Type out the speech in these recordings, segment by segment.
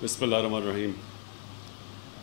बसमीम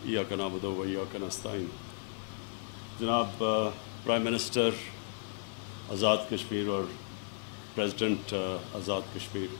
या का नाबदो वैया का नस्ताइन जनाब प्राइम मिनिस्टर आज़ाद कश्मीर और प्रेसिडेंट आज़ाद कश्मीर।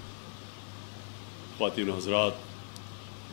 खातिन हजरात,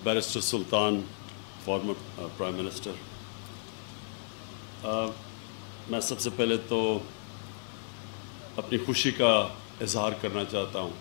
barrister Sultan former prime minister मैं सबसे पहले तो अपनी खुशी का इजहार करना चाहता हूँ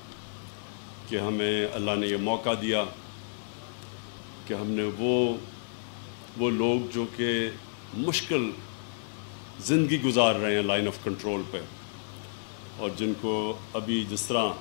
कि हमें अल्लाह ने ये मौका दिया कि हमने वो वो लोग जो कि मुश्किल ज़िंदगी गुजार रहे हैं लाइन ऑफ़ कंट्रोल पे, और जिनको अभी जिस तरह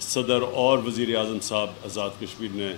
सदर और वज़ी अजम साहब आज़ाद कश्मीर ने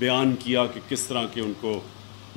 बयान किया कि किस तरह के उनको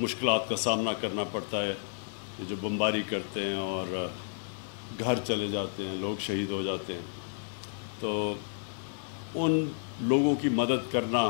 मुश्किल का सामना करना पड़ता है जो बमबारी करते हैं और घर चले जाते हैं, लोग शहीद हो जाते हैं तो उन लोगों की मदद करना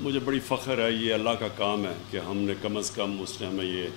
मुझे बड़ी फ़ख्र है, ये अल्लाह का काम है कि हमने कम अज़ कम उसने हमें ये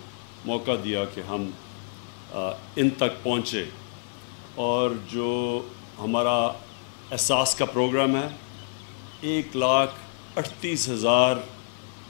मौका दिया कि हम इन तक पहुँचे। और जो हमारा एहसास का प्रोग्राम है, एक लाख अड़तीस हज़ार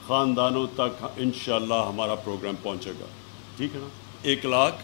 ख़ानदानों तक इन हमारा प्रोग्राम पहुँचेगा। ठीक है ना? एक लाख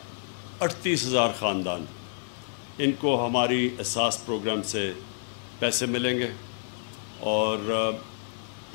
अड़तीस हज़ार ख़ानदान। इनको हमारी एहसास प्रोग्राम से पैसे मिलेंगे। और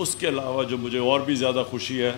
उसके अलावा जो मुझे और भी ज़्यादा खुशी है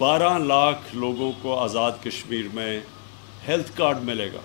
बारह लाख लोगों को आज़ाद कश्मीर में हेल्थ कार्ड मिलेगा।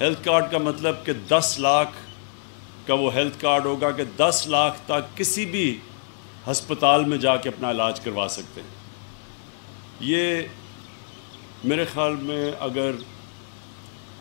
हेल्थ कार्ड का मतलब कि दस लाख का वो हेल्थ कार्ड होगा कि दस लाख तक किसी भी हस्पताल में जाके अपना इलाज करवा सकते हैं। ये मेरे ख़्याल में अगर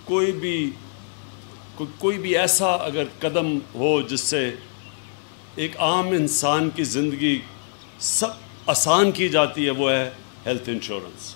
कोई भी को, कोई भी ऐसा अगर कदम हो जिससे एक आम इंसान की ज़िंदगी सब आसान की जाती है, वो है हेल्थ इंश्योरेंस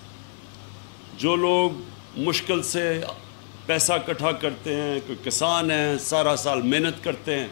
जो लोग मुश्किल से पैसा इकट्ठा करते हैं, कोई किसान हैं, सारा साल मेहनत करते हैं,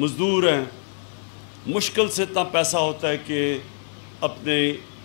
मज़दूर हैं, मुश्किल से इतना पैसा होता है कि अपने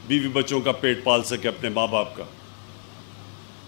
बीवी बच्चों का पेट पाल सके, अपने माँ बाप का।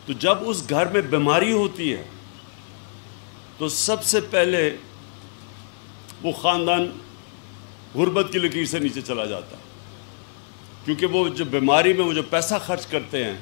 तो जब उस घर में बीमारी होती है तो सबसे पहले वो ख़ानदान गुर्बत की लकीर से नीचे चला जाता है। क्योंकि वो जो बीमारी में वो जो पैसा खर्च करते हैं,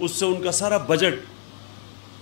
उससे उनका सारा बजट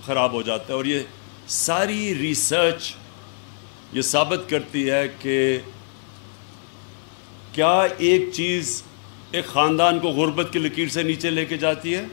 ख़राब हो जाता है और ये सारी रिसर्च ये साबित करती है कि क्या एक चीज़ एक ख़ानदान को गुर्बत की लकीर से नीचे लेके जाती है?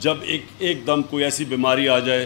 जब एक, एकदम कोई ऐसी बीमारी आ जाए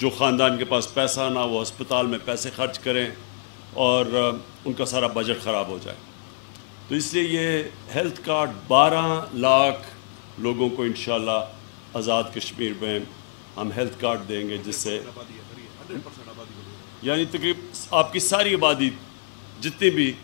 जो ख़ानदान के पास पैसा ना वो अस्पताल में पैसे खर्च करें और उनका सारा बजट ख़राब हो जाए। तो इसलिए ये हेल्थ कार्ड 12 लाख लोगों को इन आज़ाद कश्मीर में हम हेल्थ कार्ड देंगे, जिससे यानी तकरीब आपकी सारी आबादी, जितनी भी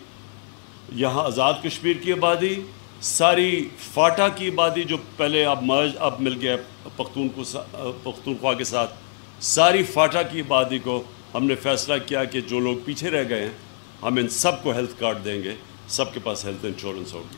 यहाँ आज़ाद कश्मीर की आबादी, सारी फाटा की आबादी जो पहले अब मर्ज, अब मिल गया पख्तून को पख्तूनख्वा के साथ, सारी फाटा की आबादी को हमने फैसला किया कि जो लोग पीछे रह गए हैं हम इन सबको हेल्थ कार्ड देंगे। सबके पास हेल्थ इंश्योरेंस होगी।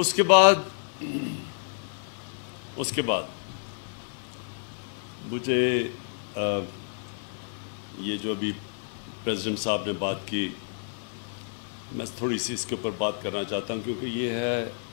उसके बाद उसके बाद मुझे आ, ये जो अभी प्रेसिडेंट साहब ने बात की मैं थोड़ी सी इसके ऊपर बात करना चाहता हूँ क्योंकि ये है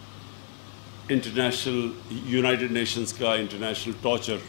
इंटरनेशनल ख़ुद नेशंस का इंटरनेशनल टॉर्चर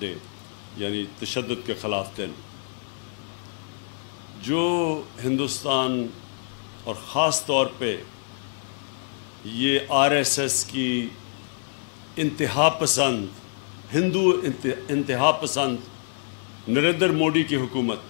डे यानी तशद के ख़िलाफ़ दिन जो हिंदुस्तान और ख़ास तौर पे ये आरएसएस की इंतहा पसंद हिंदू इंतहा पसंद नरेंद्र मोदी की हुकूमत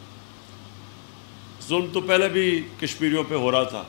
जुल्म तो पहले भी कश्मीरियों पे हो रहा था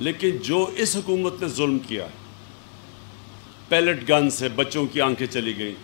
लेकिन जो इस हुकूमत ने जुल्म किया है पैलेट गन से बच्चों की आँखें चली गई।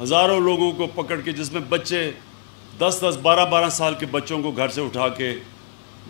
हज़ारों लोगों को पकड़ के, जिसमें बच्चे दस दस, बारह बारह साल के बच्चों को घर से उठा के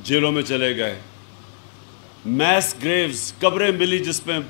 जेलों में चले गए। मैस ग्रेव्स कब्रें मिली जिसमें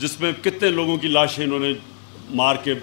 जिसमें कितने लोगों की लाशें इन्होंने मार के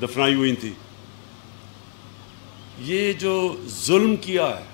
दफनाई हुई थी। ये जो जुल्म किया है,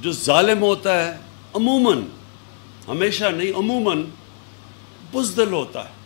जो जालिम होता है, अमूमन हमेशा नहीं, अमूमन बुजदल होता है।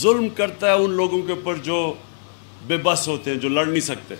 जुल्म करता है उन लोगों के ऊपर जो बेबस होते हैं, जो लड़ नहीं सकते।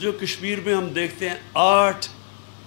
जो कश्मीर में हम देखते हैं, आठ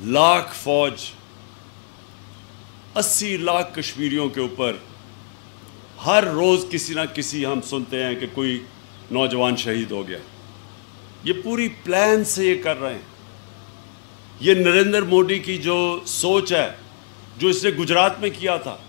लाख फौज, अस्सी लाख कश्मीरियों के ऊपर हर रोज़ किसी ना किसी हम सुनते हैं कि कोई नौजवान शहीद हो गया। ये पूरी प्लान से ये कर रहे हैं। ये नरेंद्र मोदी की जो सोच है जो इसने गुजरात में किया था।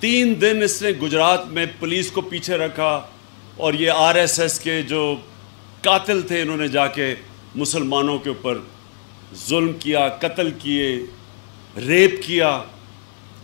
तीन दिन इसने गुजरात में पुलिस को पीछे रखा और ये आरएसएस के जो कातिल थे, इन्होंने जाके मुसलमानों के ऊपर जुल्म किया, कत्ल किए, रेप किया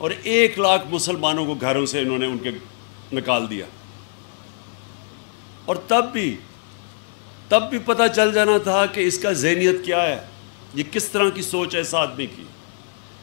और एक लाख मुसलमानों को घरों से इन्होंने उनके निकाल दिया। और तब भी तब भी पता चल जाना था कि इसका जहनीत क्या है। ये किस तरह की सोच है इस आदमी की?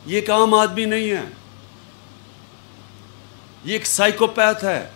ये एक आम आदमी नहीं है। ये एक साइकोपैथ है।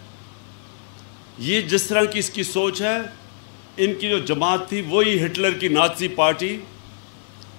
ये जिस तरह की इसकी सोच है इनकी जो जमात थी वही हिटलर की नाजी पार्टी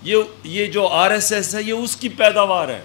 ये ये जो आरएसएस है ये उसकी पैदावार है।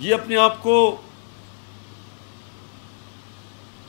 ये अपने आप को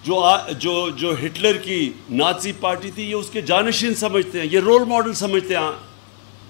जो आ, जो जो हिटलर की नाजी पार्टी थी ये उसके जानशीन समझते हैं ये रोल मॉडल समझते हैं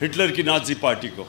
हिटलर की नाजी पार्टी को।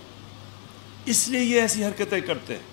इसलिए ये ऐसी हरकतें करते हैं।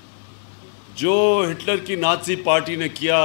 जो हिटलर की नाजी पार्टी ने किया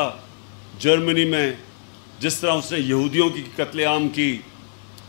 जर्मनी में, जिस तरह उसने यहूदियों की कत्लेआम की,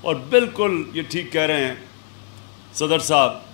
और बिल्कुल ये ठीक कह रहे हैं सदर साहब,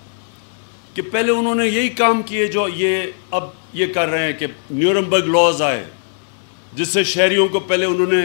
कि पहले उन्होंने यही काम किए जो ये अब ये कर रहे हैं कि न्यूरमबर्ग लॉज आए, जिससे शहरीों को पहले उन्होंने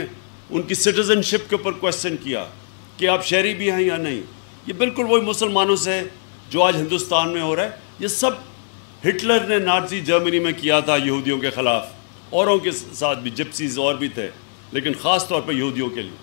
उनकी सिटीज़नशिप के ऊपर क्वेश्चन किया कि आप शहरी भी हैं या नहीं। ये बिल्कुल वही मुसलमानों से जो आज हिंदुस्तान में हो रहा है ये सब हिटलर ने नाजी जर्मनी में किया था यहूदियों के ख़िलाफ़। औरों के साथ भी, जिप्सीज और भी थे, लेकिन ख़ास तौर पर यहूदियों के लिए।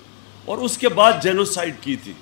और उसके बाद जेनोसाइड की थी।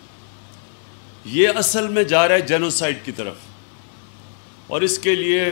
ये असल में जा रहा है जेनोसाइड की तरफ़। और इसके लिए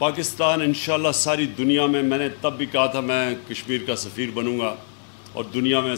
पाकिस्तान इन सारी दुनिया में, मैंने तब भी कहा था, मैं कश्मीर का सफ़ीर बनूँगा। और दुनिया में,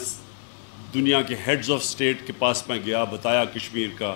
दुनिया के हेड्स ऑफ़ स्टेट के पास मैं गया, बताया कश्मीर का।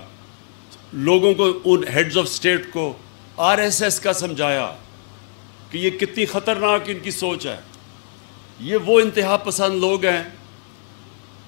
लोगों को, उन हेड्स ऑफ़ स्टेट को आरएसएस का समझाया कि ये कितनी ख़तरनाक इनकी सोच है। ये वो इंतहा पसंद लोग हैं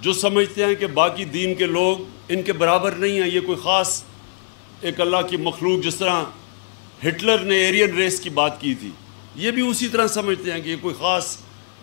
जो समझते हैं कि बाकी दीन के लोग इनके बराबर नहीं हैं। ये कोई ख़ास एक अल्लाह की मखलूक जिस तरह हिटलर ने एरियन रेस की बात की थी, ये भी उसी तरह समझते हैं कि ये कोई ख़ास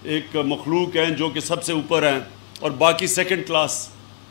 एक मखलूक हैं जो कि सबसे ऊपर हैं और बाकी सेकंड क्लास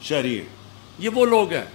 शहरी हैं। ये वो लोग हैं।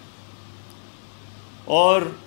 और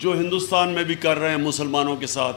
जो हिंदुस्तान में भी कर रहे हैं मुसलमानों के साथ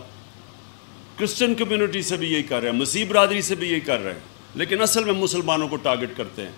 क्रिश्चियन कम्युनिटी से भी यही कर रहे हैं, मसीह बरदरी से भी यही कर रहे हैं, लेकिन असल में मुसलमानों को टारगेट करते हैं।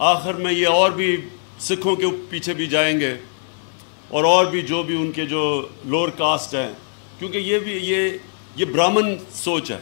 आखिर में ये और भी सिखों के पीछे भी जाएँगे और और भी जो भी उनके जो लोअर कास्ट हैं, क्योंकि ये भी, ये ये ब्राह्मण सोच है।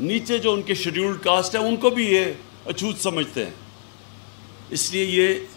नीचे जो उनके शेड्यूल्ड कास्ट है, उनको भी ये अछूत समझते हैं। इसलिए ये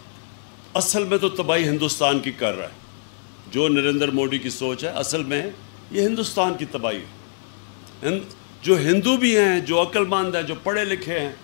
असल में तो तबाही हिंदुस्तान की कर रहा है। जो नरेंद्र मोदी की सोच है, असल में ये हिंदुस्तान की तबाही है। जो हिंदू भी हैं, जो अक्लमंद हैं, जो पढ़े लिखे हैं,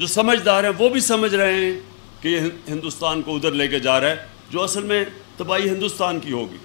जो समझदार हैं, वो भी समझ रहे हैं कि ये हिंदुस्तान को उधर लेके जा रहा है, जो असल में तबाही हिंदुस्तान की होगी।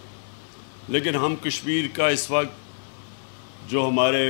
लेकिन हम कश्मीर का इस वक्त जो हमारे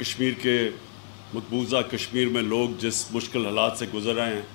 कश्मीर के मकबूजा कश्मीर में लोग जिस मुश्किल हालात से गुज़र रहे हैं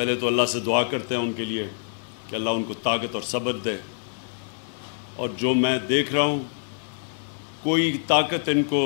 पहले तो अल्लाह से दुआ करते हैं उनके लिए कि अल्लाह उनको ताकत और सब्र दे। और जो मैं देख रहा हूँ, कोई ताकत इनको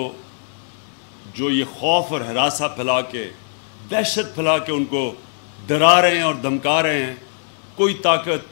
जो ये खौफ और हरासा फैला के, दहशत फैला के उनको डरा रहे हैं और धमका रहे हैं, कोई ताकत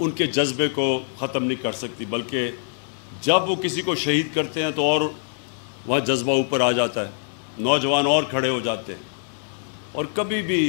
उनके जज्बे को ख़त्म नहीं कर सकती। बल्कि जब वो किसी को शहीद करते हैं तो और वह जज्बा ऊपर आ जाता है, नौजवान और खड़े हो जाते हैं। और कभी भी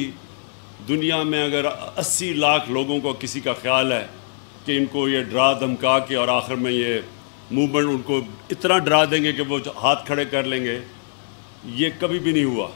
दुनिया में अगर 80 लाख लोगों को किसी का ख्याल है कि इनको ये डरा धमका के और आखिर में ये मूवमेंट उनको इतना डरा देंगे कि वो हाथ खड़े कर लेंगे, ये कभी भी नहीं हुआ।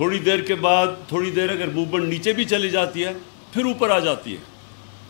थोड़ी देर के बाद, थोड़ी देर अगर मूवमेंट नीचे भी चली जाती है, फिर ऊपर आ जाती है।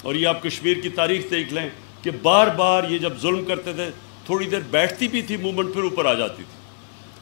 और ये आप कश्मीर की तारीख देख लें कि बार बार ये जब जुल्म करते थे, थोड़ी देर बैठती भी थी मूवमेंट, फिर ऊपर आ जाती थी।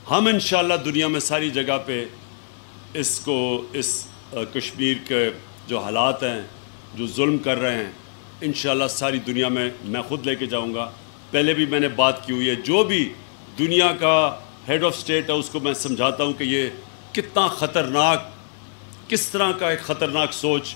हम इन दुनिया में सारी जगह पे इसको, इस कश्मीर के जो हालात हैं, जो जुल्म कर रहे हैं इन सारी दुनिया में मैं ख़ुद लेके जाऊँगा। पहले भी मैंने बात की हुई है, जो भी दुनिया का हेड ऑफ़ स्टेट है, उसको मैं समझाता हूँ कि ये कितना ख़तरनाक, किस तरह का एक ख़तरनाक सोच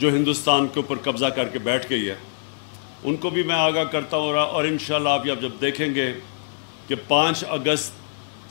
जो हिंदुस्तान के ऊपर कब्ज़ा करके बैठ गई है। उनको भी मैं आगाह करता हूँ और इन आप जब देखेंगे कि पाँच अगस्त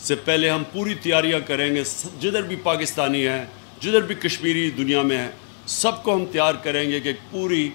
से पहले हम पूरी तैयारियाँ करेंगे। जिधर भी पाकिस्तानी हैं जिधर भी कश्मीरी दुनिया में है, सबको हम तैयार करेंगे कि पूरी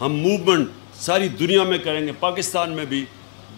हम मूवमेंट सारी दुनिया में करेंगे, पाकिस्तान में भी।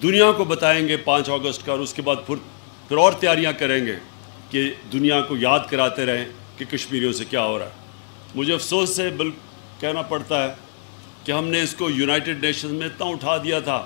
दुनिया को बताएँगे पाँच अगस्त का और उसके बाद फिर फिर और तैयारियाँ करेंगे कि दुनिया को याद कराते रहें कि कश्मीरियों से क्या हो रहा है। मुझे अफसोस से बिल कहना पड़ता है कि हमने इसको यूनाइटेड नेशन में इतना उठा दिया था।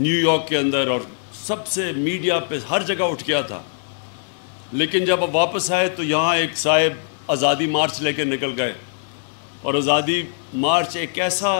न्यूयॉर्क के अंदर और सबसे मीडिया पे हर जगह उठ गया था। लेकिन जब वापस आए तो यहाँ एक साहेब आज़ादी मार्च लेकर निकल गए। और आज़ादी मार्च एक ऐसा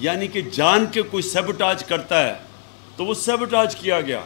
यानी कि जान के कोई सेबटाज करता है तो वो सेबटाज किया गया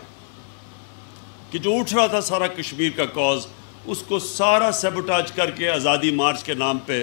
कि जो उठ रहा था सारा कश्मीर का कॉज उसको सारा सेबटाज करके आज़ादी मार्च के नाम पे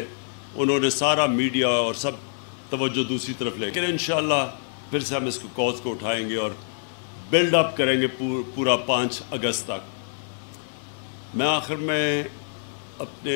उन्होंने सारा मीडिया और सब तवज्जो दूसरी तरफ़ ले। लेकिन इन फिर से हम इसको कॉज को उठाएँगे और बिल्डअप करेंगे पूर, पूरा पाँच अगस्त तक। मैं आखिर में अपने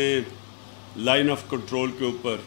लाइन ऑफ़ कंट्रोल के ऊपर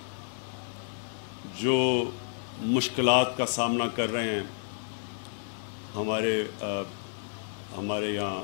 जो मुश्किल का सामना कर रहे हैं हमारे आ, हमारे यहाँ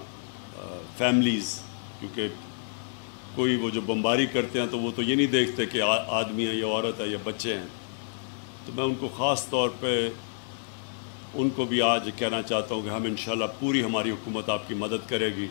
फैमिलीज़ क्योंकि कोई वो जो बम्बारी करते हैं तो वो तो ये नहीं देखते कि आदमी है या औरत है या बच्चे हैं। तो मैं उनको ख़ास तौर पे उनको भी आज कहना चाहता हूँ कि हम इन पूरी हमारी हुकूमत आपकी मदद करेगी।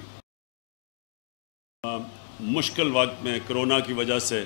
मुश्किल वक्त में कोरोना की वजह से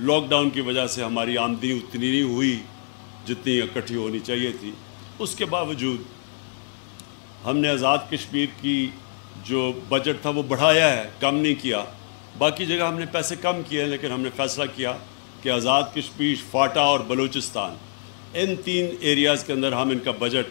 लॉकडाउन की वजह से हमारी आमदनी उतनी नहीं हुई जितनी इकट्ठी होनी चाहिए थी। उसके बावजूद हमने आज़ाद कश्मीर की जो बजट था वो बढ़ाया है, कम नहीं किया। बाकी जगह हमने पैसे कम किए हैं, लेकिन हमने फ़ैसला किया कि आज़ाद कश्मीर, फाटा और बलूचिस्तान, इन तीन एरियाज़ के अंदर हम इनका बजट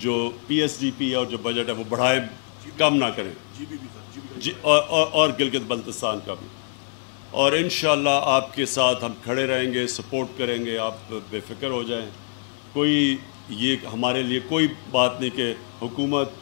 जो पी एस डी पी और जो बजट है वो बढ़ाए, कम ना करें। जी और, और, और गिलगित बल्तिस्तान का भी। और इन आपके साथ हम खड़े रहेंगे सपोर्ट करेंगे आप बेफिक्र हो जाएँ। कोई ये हमारे लिए कोई बात नहीं कि हुकूमत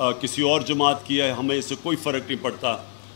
किसी और जमात की है हमें इससे कोई फ़र्क नहीं पड़ता।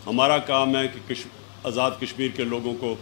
हमारा काम है कि कश, आज़ाद कश्मीर के लोगों को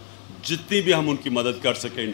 जितनी भी हम उनकी मदद कर सकें इन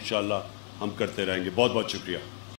हम करते रहेंगे। बहुत बहुत शुक्रिया।